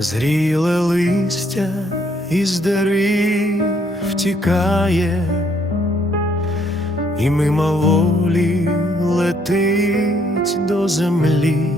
Зріле листя із дерев втікає, і мимоволі летить до землі.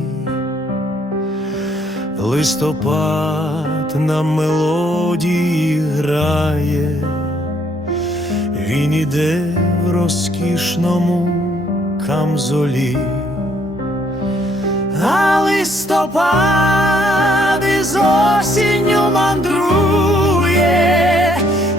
Листопад на мелодії грає, він іде в розкішному камзолі. А листопад із осінню мандрує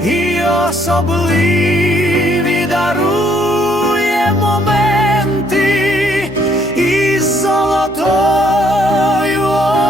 і особливі дарує моменти із золотою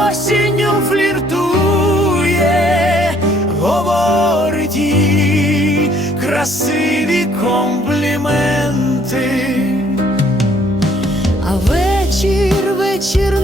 осінню фліртує, говорить їй красиві компліменти. А вечір, вечір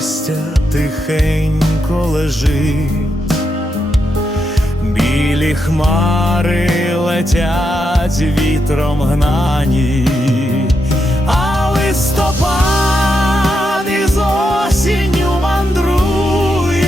листя тихенько лежить, білі хмари летять вітром гнані, а листопад із осінню мандрує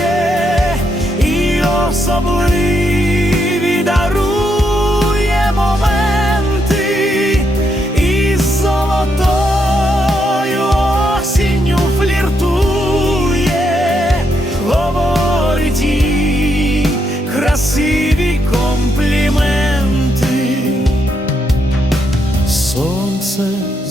і особливі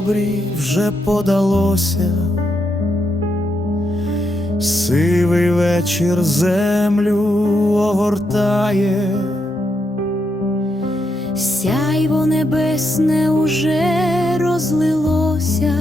обрій вже подалося, сивий вечір землю огортає. сяйво небесне уже розлилося,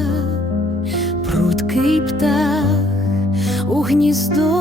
прудкий птах у гніздо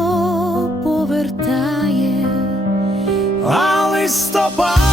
повертає. А листопад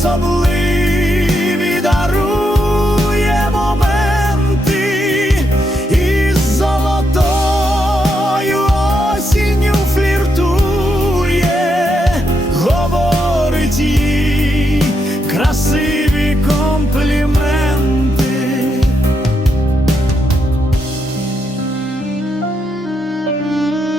suddenly